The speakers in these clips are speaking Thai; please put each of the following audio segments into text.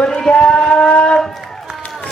วัสดีครับ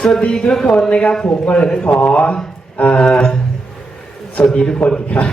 สวัสดีทุกคนนะครับผมก็เลยต้องขออ่าสวัสดีทุกคนอีกครั้ง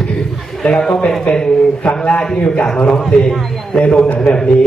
นะครับก็เป็นเป็นครั้งแรกที่มีโอกาสมาร้องเพลงในโรงหนังแบบนี้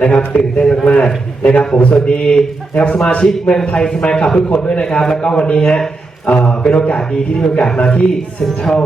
นะครับตื่นเต้นมากๆนะครับผมสวัสดีนะครับสมาชิกเมืองไทยสมัยขับทุกคนด้วยนะครับ แล้วก็วันนี้ฮะเอ่อเป็นโอกาสดีที่มีโอกาสมาที่เซ็นทรัล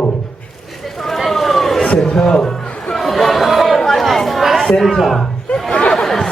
เซ็นทรัลเซ็นทรัล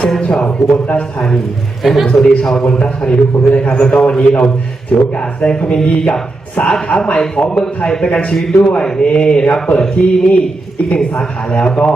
เส้นชาวอุบลราชธานีและผมสวัสดีชาวอุบลราชธานีทุกคนด้วยนะครับ แล้วก็วันนี้เราถือโอกาสแสดงความยินดีกับสาขาใหม่ของเมืองไทยประกันชีวิตด้วยนี่นะครับเปิดที่นี่อีกหนึ่งสาขาแล้วก็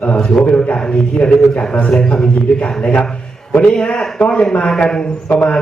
เอ่อถือว่าเป็นโอกาสอันดีที่เราได้มีโอกาสมาแสดงความยินดีด้วยกันนะครับ วันนี้ฮะก็ยังมากันประมาณ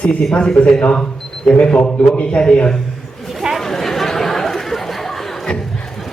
40-50%เนาะยังไม่ครบหรือว่ามีแค่นี้ครับ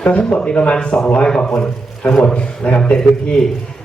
ก็ทั้งหมดมีประมาณ 200 กว่าคน ทั้งหมดนะครับเต็มพื้นที่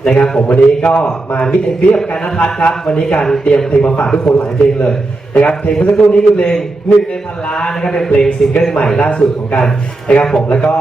นะครับผมวันนี้ก็มามิดแอนเปียบการนัทัศครับ วันนี้การเตรียมเพลงมาฝากทุกคนหลายเพลงเลยนะครับเพลงเมื่อสักครู่นี้คือเพลงหนึ่งในพันล้านนะครับเป็นเพลงซิงเกิลใหม่ล่าสุดของกันนะครับผมแล้วก็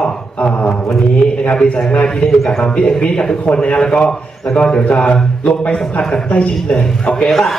วันนี้นะครับดีใจมากที่ได้มีโอกาสมามิดแอนเปียบกับทุกคนนะแล้วก็แล้วก็เดี๋ยวจะลงไปสัมผัสกับใกล้ชิดเลยโอเคป่ะ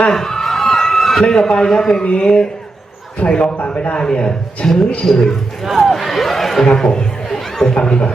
อะเพลงต่อไปครับเพลงนี้ใครร้องตามไม่ได้เนี่ยเฉยเฉยนะครับผม ไปฟังดีกว่า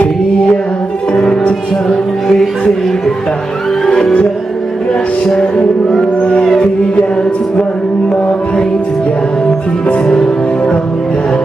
พยายามจะทำวิธีต่างๆเธอรักฉันพยายามทุกวันมอบให้ทุกอย่างที่เธอต้องการ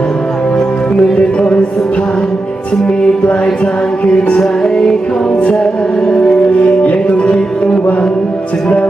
เมื่อเดินบนสะพานที่มีปลายทางคือใจของเธอ ยังต้องคิดหวังจะนำ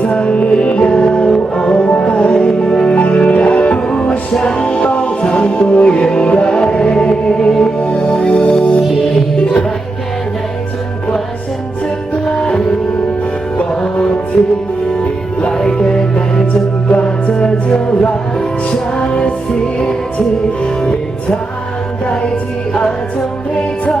ใดที่อาจทำให้เธอ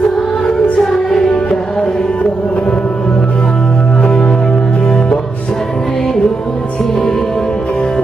สนใจได้บ้างบอกฉันให้รู้ที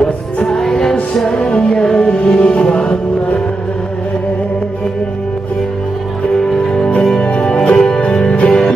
ว่าสุดท้ายแล้วฉันยังมีความหมาย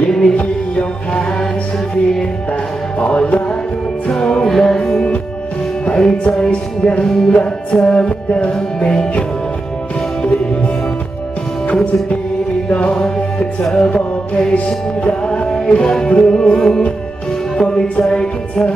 ยังไม่คิดยอมแพ้ฉันเพียงแต่อ่อนล้าเท่านั้นให้ใจฉันยังรักเธอเหมือนเดิมไม่เคย งจะดีไม่น้อยถ้าเธอบอกให้ฉันได้รับรู้ความในใจของเธอ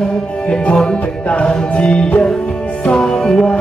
เหตุผลต่างๆที่ยังซ่อนไว้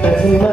แต่ทำไม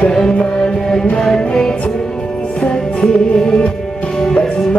เดินมาเนิ่นนานไม่ถึงสักทีแต่ทำไม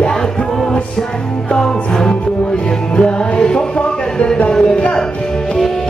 อยากรู้ว่าฉันต้องทำตัวอย่างไรพร้อมๆกันดังๆเลยนะ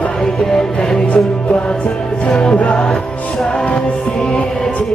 ไกลแค่ไหนจนกว่าเธอจะรักฉันเสียที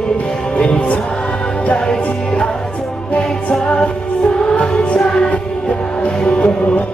มีทางใดที่อาจทำให้เธอสนใจได้บอก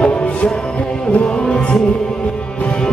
บอกฉันให้รู้ที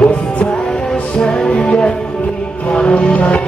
ว่าสุดท้ายแล้วฉันยังมีความหมาย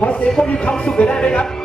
ขอเสียงคนมีความสุขไปได้ไหมครับ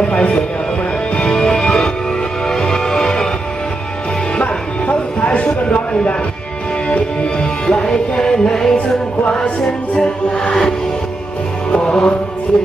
ายไฟสวยงามมากๆมาเข้าสุดท้ายช่วยกันร้องดังๆไล่แค่ไหนจนกว่าฉันจะไกลบอกที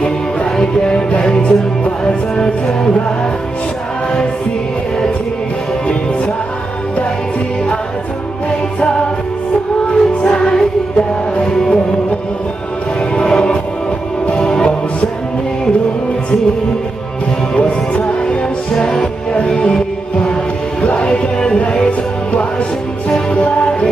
อีกไกลแค่ไหนจนกว่าเธอจะรักฉันเสียทีมีทางท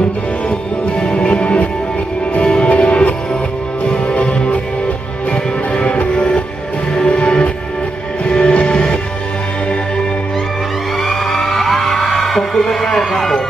ขอบคุณมากมากครับผม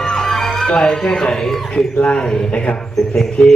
ไกลแค่ไหนคือใกล้นะครับเป็นเพลงที่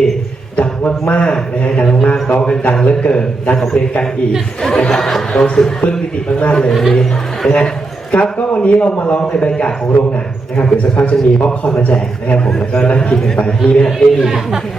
ดังมากๆนะฮะดังมากๆร้องกันดังเหลือเกินดังกว่าเพลงกันอีกนะครับผมก็รู้สึกปลื้มปิติมากๆเลยนนี้นะฮะ ครับก็วันนี้เรามาร้องในบรรยากาศของโรงหนังนะครับเดี๋ยวสักพักจะมีป๊อปคอร์นมาแจกนะครับผมแล้วก็นั่งกินกันไปที่เนี่ยไม่มี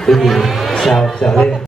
ไม่มีแซวแซวเล่น